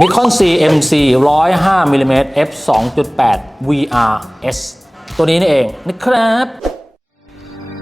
Nikon CMC 105 mm f 2.8 VRS ตัวนี้นี่เองนะครับ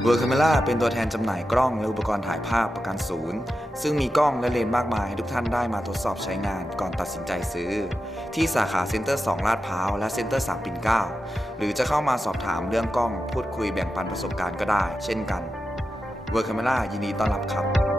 เวอร์ค a เม a เป็นตัวแทนจำหน่ายกล้องและอุปกรณ์ถ่ายภาพประกันศูนย์ ซึ่งมีกล้องและเลนส์มากมายให้ทุกท่านได้มาทดสอบใช้งานก่อนตัดสินใจซื้อ ที่สาขาเซ็นเตอร์ 2 ลาดพร้าวและเซ็นเตอร์ 3 ปิ่นเกล้าหรือจะเข้ามาสอบถามเรื่องกล้อง พูดคุยแบ่งปันประสบการณ์ก็ได้ เช่นกันเวอร์ค a เม a ยินดีต้อนรับครับ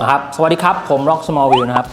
นะครับสวัสดีครับ ผม Rock Small View นะครับ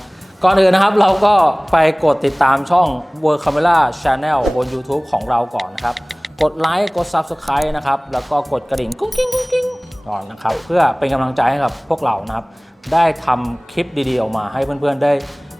ก่อนอื่นนะครับเราก็ไปกดติดตามช่อง World Camera Channel บน YouTube ของเราก่อนนะครับ กดไลค์กด Subscribe นะครับ แล้วก็กดกระดิ่งกุ้งกิ้งกุ้งกิ้งก่อนนะครับ เพื่อเป็นกำลังใจให้กับพวกเรานะครับ ได้ทำคลิปดีๆ ออกมาให้เพื่อนๆได้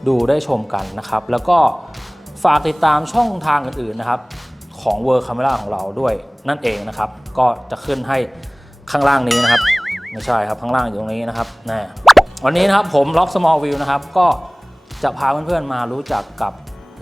ดูได้ชมกันนะครับ แล้วก็ฝากติดตามช่องทางอื่นๆนะครับของ World Camera ของเราด้วยนั่นเองนะครับ ก็จะขึ้นให้ข้างล่างนี้นะครับ ไม่ใช่ครับข้างล่างอยู่ตรงนี้นะครับแน่ วันนี้นะครับผม Rock Small View นะครับก็จะพาเพื่อนๆมารู้จักกับ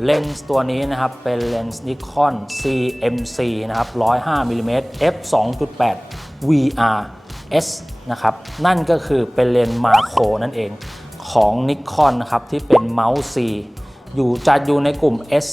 เลนส์ตัวนี้นะครับ เป็นเลนส์ Nikon CMC นะครับ 105 mm f 2.8 VRS นะครับ นั่นก็คือเป็นเลนส์มาโครนั่นเองของ Nikon นะครับ ที่เป็นเมาส์ C อยู่จัดอยู่ในกลุ่ม S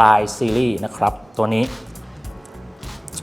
Line Series นะครับ ตัวนี้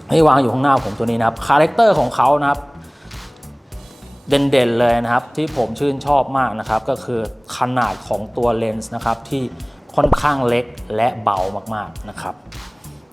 ให้วางอยู่ข้างหน้าผมตัวนี้นะครับ คาแรคเตอร์ของเขานะครับ เด่นๆเลยนะครับ ที่ผมชื่นชอบมากนะครับ ก็คือขนาดของตัวเลนส์นะครับที่ค่อนข้างเล็กและเบามากๆนะครับ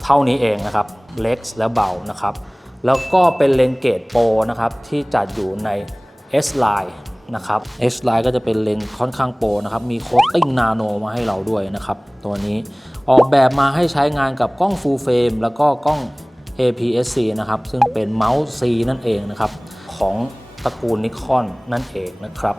เท่านี้เองนะครับเล็กและเบานะครับ แล้วก็เป็นเลนส์เกตโปรนะครับที่จัดอยู่ใน S Line นะครับ S Line ก็จะเป็นเลนส์ค่อนข้างโปรนะครับ มีโคตติ้งนาโนมาให้เราด้วยนะครับ ตัวนี้ออกแบบมาให้ใช้งานกับกล้อง Full Frame แล้วก็กล้อง APS-C นะครับ ซึ่งเป็นเมาส์ C นั่นเองนะครับ ของ ตระกูลนิคอนนั่นเองนะครับ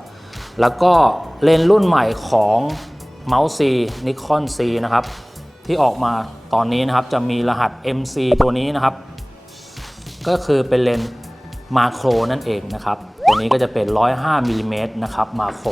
แล้วก็เลนส์รุ่นใหม่ของเมาส์ C นิคอน C นะครับ ที่ออกมาตอนนี้นะครับจะมีรหัส MC ตัวนี้นะครับ ก็คือเป็นเลนส์มาโครนั่นเองนะครับ ตัวนี้ก็จะเป็น 105มิลลิเมตรนะครับมาโคร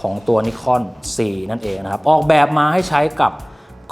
ของตัวนิคอน C นั่นเองนะครับ ออกแบบมาให้ใช้กับ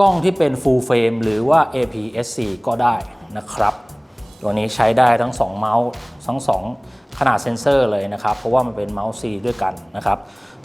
กล้องที่เป็น Full Frame หรือว่า APS-C ก็ได้นะครับ ตัวนี้ใช้ได้ทั้ง 2 เมาส์ทั้ง 2 ขนาดเซ็นเซอร์เลยนะครับ เพราะว่ามันเป็นเมาส์ C ด้วยกันนะครับ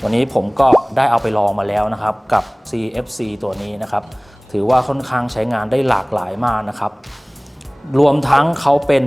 วันนี้ผมก็ได้เอาไปลองมาแล้วนะครับกับ CFC ตัวนี้นะครับ ถือว่าค่อนข้างใช้งานได้หลากหลายมากนะครับ รวมทั้งเขาเป็น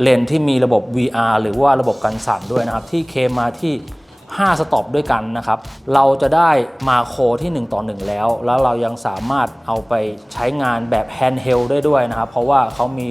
เลนที่มีระบบ VR หรือว่าระบบกันสั่นด้วยนะครับ ที่เคมาที่ 5 สต็อปด้วยกันนะครับ เราจะได้มาโคที่ 1 ต่อ 1 แล้ว แล้วเรายังสามารถเอาไปใช้งานแบบแฮนด์เฮลได้ด้วยนะครับ เพราะว่าเขามี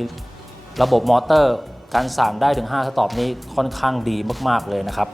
ระบบมอเตอร์ การสั่นได้ถึง 5 สตอปนี้ค่อนข้างดีมากๆเลยนะครับ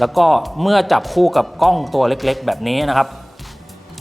แล้วก็เมื่อจับคู่กับกล้องตัวเล็กๆ แบบนี้นะครับ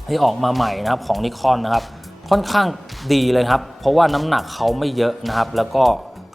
ที่ออกมาใหม่นะครับของนิคอนนะครับ ค่อนข้างดีเลยครับ เพราะว่าน้ำหนักเขาไม่เยอะนะครับ แล้วก็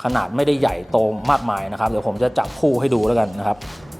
ขนาดไม่ได้ใหญ่โตมากมายนะครับ เดี๋ยวผมจะจับคู่ให้ดูแล้วกันนะครับ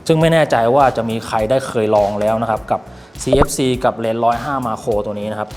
ซึ่งไม่แน่ใจว่าจะมีใครได้เคยลองแล้วนะครับ กับ CFC กับเลนส์105มาโครตัวนี้นะครับ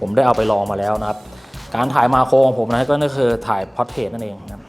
ผมได้เอาไปลองมาแล้วนะครับ การถ่ายมาโครของผมนะก็คือถ่ายพอร์เทรตนั่นเองนะครับ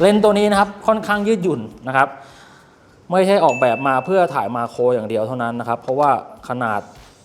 เลนส์ตัวนี้นะครับค่อนข้างยืดหยุ่นนะครับ ไม่ใช่ออกแบบมาเพื่อถ่ายมาโครอย่างเดียวเท่านั้นนะครับ เพราะว่าขนาด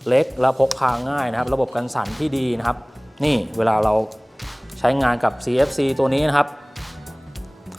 เล็กและพกพาง่ายนะครับ ระบบกันสั่นที่ดีนะครับ นี่เวลาเราใช้งานกับ CFC ตัวนี้นะครับ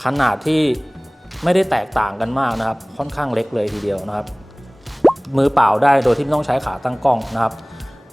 ขนาดที่ไม่ได้แตกต่างกันมากนะครับ ค่อนข้างเล็กเลยทีเดียวนะครับ มือเปล่าได้โดยที่ไม่ต้องใช้ขาตั้งกล้องนะครับ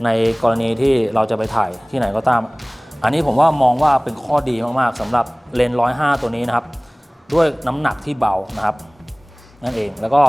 ในกรณีที่เราจะไปถ่ายที่ไหนก็ตาม อันนี้ผมว่ามองว่าเป็นข้อดีมากๆสำหรับเลนส์105 ตัวนี้นะครับ ด้วยน้ำหนักที่เบานะครับ นั่นเองแล้วก็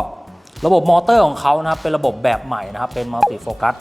ระบบมอเตอร์ของเขานะครับ เป็นระบบแบบใหม่นะครับ เป็นมัลติโฟกัส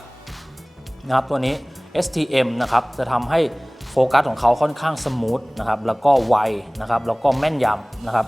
นะครับตัวนี้ STM นะครับจะทำให้โฟกัสของเขาค่อนข้างสมูทนะครับแล้วก็ไวนะครับแล้วก็แม่นยำนะครับ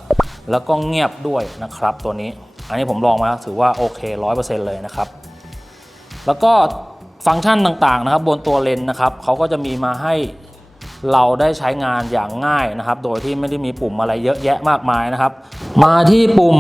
แล้วก็เงียบด้วยนะครับตัวนี้ อันนี้ผมลองมาถือว่าโอเค 100%เลยนะครับ แล้วก็ฟังก์ชันต่างๆนะครับ บนตัวเลนส์นะครับเขาก็จะมีมาให้ เราได้ใช้งานอย่างง่ายนะครับ โดยที่ไม่ได้มีปุ่มอะไรเยอะแยะมากมายนะครับ มาที่ปุ่ม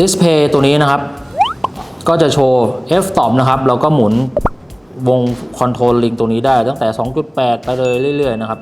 Display ตัวนี้นะครับ ก็จะโชว์ f stop นะครับแล้วก็หมุนวงคอนโทรลลิงตัวนี้ได้ตั้งแต่ 2.8 ไปเลยเรื่อย ๆ นะครับ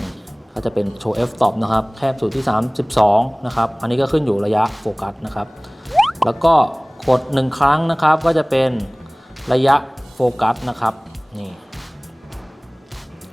นี่ก็จะเป็นโชว์ f stop นะครับ แคบสุดที่ 32 นะครับ อันนี้ก็ขึ้นอยู่ระยะโฟกัสนะครับ แล้วก็กด 1 ครั้งนะครับ ก็จะเป็นระยะโฟกัสนะครับ นี่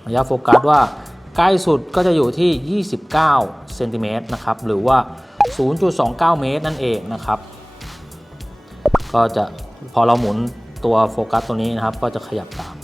ระยะโฟกัสว่าใกล้สุดก็จะอยู่ที่ 29เซนติเมตรนะครับหรือว่า 0.29 เมตรนั่นเองนะครับ ก็จะพอเราหมุนตัวโฟกัสตัวนี้นะครับ ก็จะขยับตาม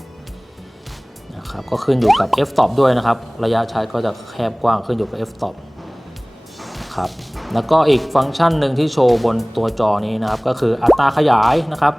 นะครับก็ขึ้นอยู่กับ f stop ด้วยนะครับ ระยะใช้ก็จะแคบกว้างขึ้นอยู่กับ f stop ครับแล้วก็อีกฟังก์ชันหนึ่งที่โชว์บนตัวจอนี้นะครับ ก็คืออัตราขยายนะครับ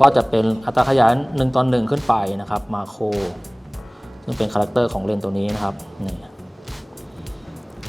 ก็จะเป็นอัตราขยาย1ต่อ1ขึ้นไปนะครับมาโคร ซึ่งเป็นคาแรคเตอร์ของเลนตัวนี้นะครับนี่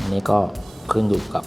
อันนี้ก็ขึ้นอยู่กับ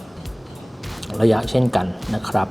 ระยะเช่นกันนะครับ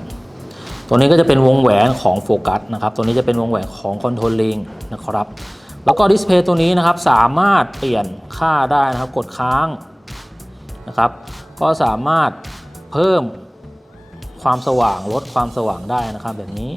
ตัวนี้ก็จะเป็นวงแหวนของโฟกัสนะครับ ตัวนี้จะเป็นวงแหวนของคอนโทรลลิงนะครับ แล้วก็ดิสเพย์ตัวนี้นะครับสามารถเปลี่ยนค่าได้นะครับ กดค้างนะครับ ก็สามารถเพิ่มความสว่างลดความสว่างได้นะครับ แบบนี้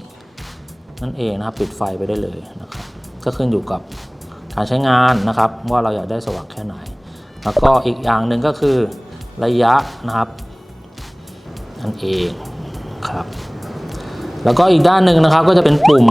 นั่นเองนะครับ ปิดไฟไปได้เลยนะครับ ก็ขึ้นอยู่กับ การใช้งานนะครับว่าเราอยากได้สว่างแค่ไหน แล้วก็อีกอย่างหนึ่งก็คือระยะนะครับนั่นเองครับแล้วก็อีกด้านหนึ่งนะครับก็จะเป็นปุ่ม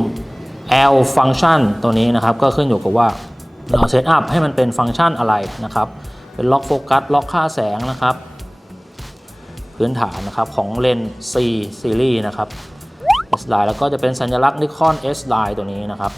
L function ตัวนี้นะครับก็ขึ้นอยู่กับว่าเราเซตอัพให้มันเป็นฟังก์ชันอะไรนะครับเป็นล็อกโฟกัสล็อกค่าแสงนะครับ พื้นฐานนะครับของเลนส์ C series นะครับ S line แล้วก็จะเป็นสัญลักษณ์ Nikon S line ตัวนี้นะครับ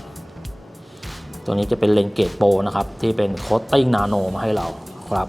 ตัวนี้จะเป็นเลนเกตโปรนะครับ ที่เป็นโคตติ้งนาโนมาให้เราครับ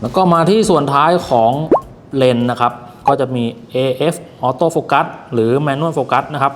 แล้วก็มาที่ส่วนท้ายของเลนนะครับ ก็จะมี AF Auto Focus หรือ Manual Focus นะครับ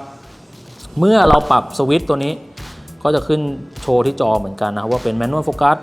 เมื่อเราปรับสวิตช์ตัวนี้ก็จะขึ้นโชว์ที่จอเหมือนกันนะครับว่าเป็น Manual Focus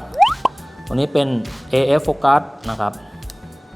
ตัวนี้เป็น AF Focus นะครับ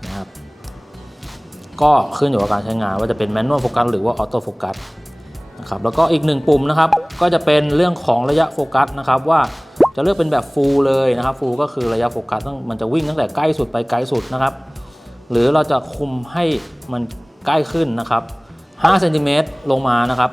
นะครับ ก็ขึ้นอยู่กับการใช้งานว่าจะเป็น Manual Focus หรือว่า Auto Focus ครับแล้วก็อีกหนึ่งปุ่มนะครับก็จะเป็นเรื่องของระยะโฟกัสนะครับว่าจะเลือกเป็นแบบ Full เลยนะครับ Full ก็คือระยะโฟกัสต้องมันจะวิ่งตั้งแต่ใกล้สุดไปไกลสุดนะครับหรือเราจะคุมให้มันใกล้ขึ้นนะครับ5เซนติเมตรลงมานะครับ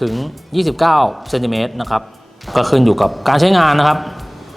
ถึง 29เซนติเมตรนะครับก็ขึ้นอยู่กับการใช้งานนะครับ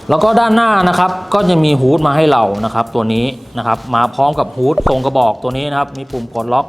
แล้วก็ด้านหน้านะครับก็จะมีฮูดมาให้เรานะครับ ตัวนี้นะครับมาพร้อมกับฮูดทรงกระบอกตัวนี้นะครับ มีปุ่มกดล็อก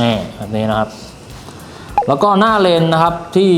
นี่แบบนี้นะครับ แล้วก็หน้าเลนนะครับที่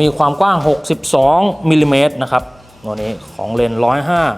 มีความกว้าง 62มิลลิเมตรนะครับตัวนี้ของเลน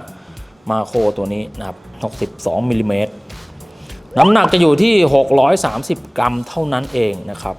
105 มาโครตัวนี้นะครับ 62มิลลิเมตรน้ำหนักจะอยู่ที่ 630 กรัมเท่านั้นเองนะครับ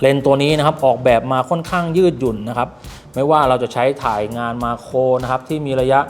เลนตัวนี้นะครับออกแบบมาค่อนข้างยืดหยุ่นนะครับ ไม่ว่าเราจะใช้ถ่ายงานมาโครนะครับที่มีระยะ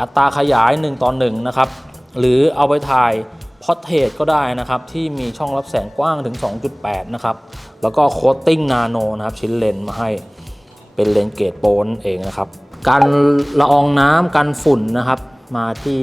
อัตราขยาย 1 ต่อ 1 นะครับ หรือเอาไปถ่าย พอร์เทรตก็ได้นะครับ ที่มีช่องรับแสงกว้างถึง 2.8 นะครับ แล้วก็โคตติ้งนาโนนะครับ ชิ้นเลนมาให้เป็นเลนเกรดโปรนเองนะครับ การละอองน้ำกันฝุ่นนะครับ มาที่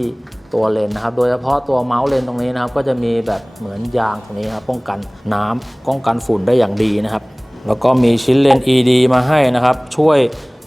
ตัวเลนนะครับ โดยเฉพาะตัวเมาส์เลนตรงนี้นะครับ ก็จะมีแบบเหมือนยางตรงนี้ครับป้องกันน้ำป้องกันฝุ่นได้อย่างดีนะครับ แล้วก็มีชิ้นเลน ED มาให้นะครับ ช่วย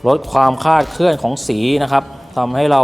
ลดความคลาดเคลื่อนของสีนะครับทำให้เรา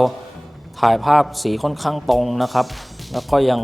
ถ่ายภาพสีค่อนข้างตรงนะครับ แล้วก็ยัง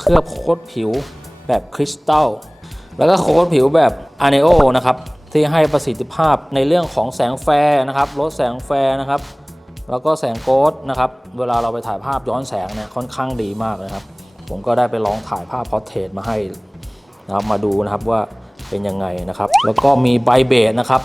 เคลือบโคตผิวแบบคริสตัลแล้วก็โค้ดผิวแบบอ n เนโอนะครับที่ให้ประสิทธิภาพในเรื่องของแสงแฟร์นะครับลดแสงแฟร์นะครับ แล้วก็แสงโกดนะครับเวลาเราไปถ่ายภาพย้อนแสงเนี่ยค่อนข้างดีมากนะครับ ผมก็ได้ไปลองถ่ายภาพพอร์เทรตมาให้นะครับมาดูนะครับว่าเป็นยังไงนะครับ แล้วก็มีไบเบดนะครับ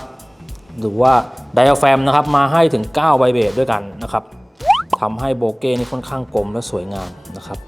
หรือว่าไดอะแฟมนะครับมาให้ถึง9ไบเบดด้วยกันนะครับทำให้โบเก้นี่ค่อนข้างกลมและสวยงามนะครับ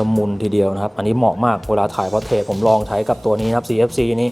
ละมุนทีเดียวนะครับ อันนี้เหมาะมากเวลาถ่ายพอร์เทรตผมลองใช้กับตัวนี้นะครับ CFC นี้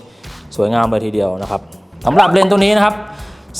สวยงามเลยทีเดียวนะครับสำหรับเลนส์ตัวนี้นะครับ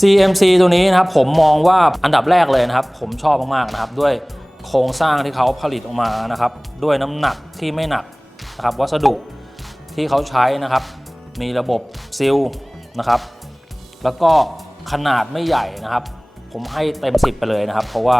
CMC ตัวนี้นะครับผมมองว่าอันดับแรกเลยนะครับ ผมชอบมากๆนะครับ ด้วยโครงสร้างที่เขาผลิตออกมานะครับ ด้วยน้ำหนักที่ไม่หนักนะครับ วัสดุที่เขาใช้นะครับ มีระบบซิลนะครับ แล้วก็ขนาดไม่ใหญ่นะครับ ผมให้เต็ม 10 ไปเลยนะครับ เพราะว่า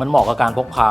มันเหมาะกับการพกพา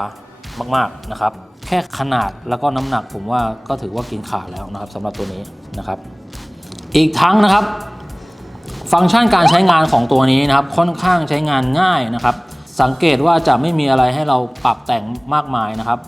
มาก ๆนะครับ แค่ขนาดแล้วก็น้ำหนักผมว่าก็ถือว่ากินขาดแล้วนะครับสำหรับตัวนี้นะครับ อีกทั้งนะครับ ฟังก์ชันการใช้งานของตัวนี้นะครับ ค่อนข้างใช้งานง่ายนะครับ สังเกตว่าจะไม่มีอะไรให้เราปรับแต่งมากมายนะครับ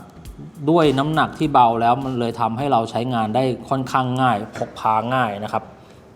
ด้วยน้ำหนักที่เบาแล้วมันเลยทำให้เราใช้งานได้ค่อนข้างง่ายพกพาง่ายนะครับ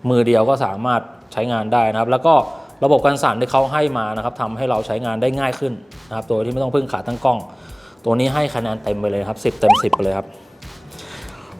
มือเดียวก็สามารถใช้งานได้นะครับ แล้วก็ระบบการสั่นที่เขาให้มานะครับทำให้เราใช้งานได้ง่ายขึ้นนะครับโดยที่ไม่ต้องพึ่งขาตั้งกล้อง ตัวนี้ให้คะแนนเต็มไปเลยครับ 10 เต็ม 10ไปเลยครับ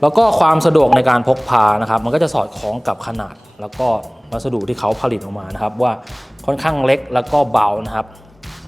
แล้วก็ความสะดวกในการพกพานะครับ มันก็จะสอดคล้องกับขนาด แล้วก็วัสดุที่เขาผลิตออกมานะครับ ว่าค่อนข้างเล็กแล้วก็เบานะครับ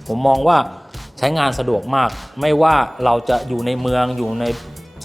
ผมมองว่าใช้งานสะดวกมาก ไม่ว่าเราจะอยู่ในเมืองอยู่ใน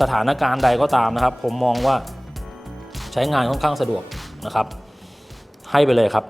สถานการณ์ใดก็ตามนะครับ ผมมองว่าใช้งานค่อนข้างสะดวกนะครับ ให้ไปเลยครับ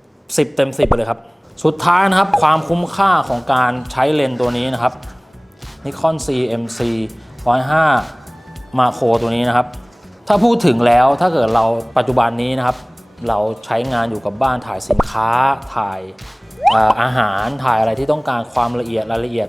10 เต็ม 10 ไปเลยครับ สุดท้ายนะครับความคุ้มค่าของการใช้เลนส์ตัวนี้นะครับ Nikon CMC 105มาโครตัวนี้นะครับ ถ้าพูดถึงแล้วถ้าเกิดเราปัจจุบันนี้นะครับ เราใช้งานอยู่กับบ้านถ่ายสินค้าถ่ายเอ่ออาหารถ่ายอะไรที่ต้องการความละเอียดรายละเอียด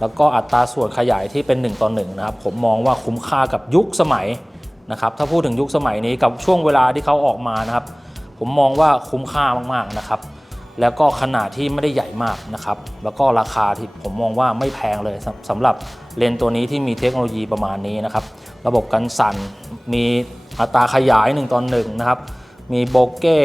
แล้วก็อัตราส่วนขยายที่เป็น 1 ต่อ 1 นะครับ ผมมองว่าคุ้มค่ากับยุคสมัยนะครับถ้าพูดถึงยุคสมัยนี้กับช่วงเวลาที่เขาออกมานะครับ ผมมองว่าคุ้มค่ามากๆนะครับ แล้วก็ขนาดที่ไม่ได้ใหญ่มากนะครับ แล้วก็ราคาที่ผมมองว่าไม่แพงเลยสำหรับเลนส์ตัวนี้ที่มีเทคโนโลยีประมาณนี้นะครับ ระบบกันสั่น มีอัตราขยาย1ต่อ1นะครับ มีโบเก้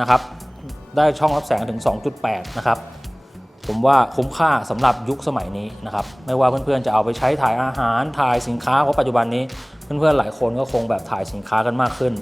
นะครับ ได้ช่องรับแสงถึง 2.8 นะครับ ผมว่าคุ้มค่าสำหรับยุคสมัยนี้นะครับ ไม่ว่าเพื่อนๆจะเอาไปใช้ถ่ายอาหาร ถ่ายสินค้าเพราะปัจจุบันนี้ เพื่อนๆหลายคนก็คงแบบถ่ายสินค้ากันมากขึ้น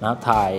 นะครับถ่าย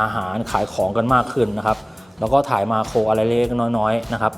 อาหารขายของกันมากขึ้นนะครับ แล้วก็ถ่ายมาโครอะไรเล็กๆน้อยๆนะครับ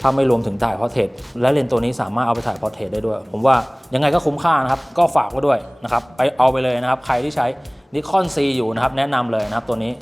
ถ้าไม่รวมถึงถ่ายพอเทรและเลนส์ตัวนี้สามารถเอาไปถ่ายพอเทรได้ด้วย ผมว่ายังไงก็คุ้มค่านะครับ ก็ฝากไว้ด้วยนะครับไปเอาไปเลยนะครับ ใครที่ใช้ Nikon C อยู่นะครับ แนะนำเลยนะครับตัวนี้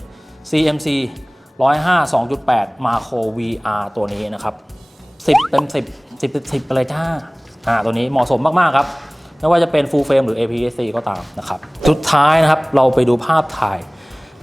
CMC 105 2.8 Macro VR ตัวนี้นะครับ 10 เต็ม 10 10เต็ม10ไปเลยจ้าอ่าตัวนี้เหมาะสมมาก ๆ ครับ ไม่ว่าจะเป็น Full Frame หรือ APS-C ก็ตามนะครับ สุดท้ายนะครับเราไปดูภาพถ่าย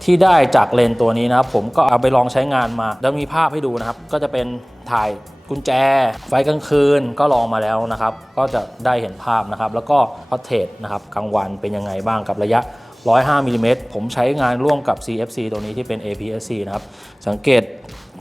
ที่ได้จากเลนตัวนี้นะครับผมก็เอาไปลองใช้งานมาแล้วมีภาพให้ดูนะครับ ก็จะเป็นถ่ายกุญแจ ไฟกลางคืนก็ลองมาแล้วนะครับ ก็จะได้เห็นภาพนะครับ แล้วก็พอเทรตนะครับกลางวันเป็นยังไงบ้างกับระยะ 105มิลลิเมตรผมใช้งานร่วมกับ CFC ตัวนี้ที่เป็น APS-C นะครับ สังเกต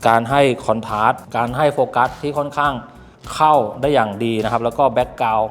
การให้คอนทราสต์การให้โฟกัสที่ค่อนข้างเข้าได้อย่างดีนะครับ แล้วก็แบ็กกราว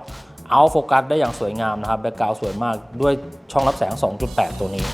เอาโฟกัสได้อย่างสวยงามนะครับแบ็กกราวสวยมากด้วยช่องรับแสง 2.8 ตัวนี้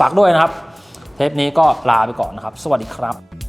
ฝากด้วยนะครับ เทปนี้ก็ลาไปก่อนนะครับ สวัสดีครับ